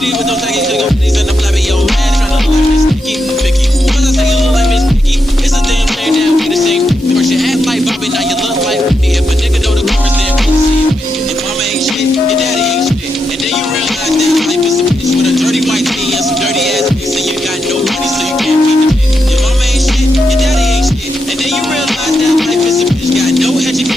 leave with no thank you. Nigga, in the black.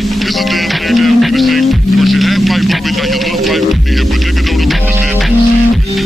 it's a damn shame that we the same. First you act like Bobby, now you look like. If a nigga know the we'll see it.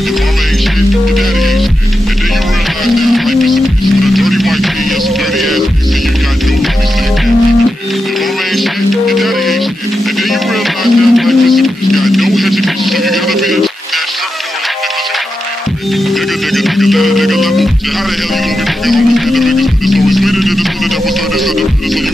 Your mama ain't shit, your daddy ain't shit. And then you realize that life is a bitch with a dirty white tee and some dirty ass pics, and you got no money, so you can't feed the bitch. Your mama ain't shit, your daddy ain't shit. And then you realize that life is a bitch, got no education, so you gotta be a chick that strip for a living, cause you gotta pay the rent. Nigga, nigga, nigga, let a nigga. How the hell you gon' be broken? Always been the but it's always sweeter than the soda that was started to the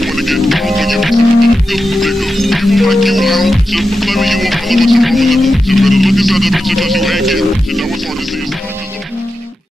liquor, nigga. People like you, don't get you. Claiming you a with you. Better look inside the picture, cause you ain't getting rich, and now it's hard to see a sign.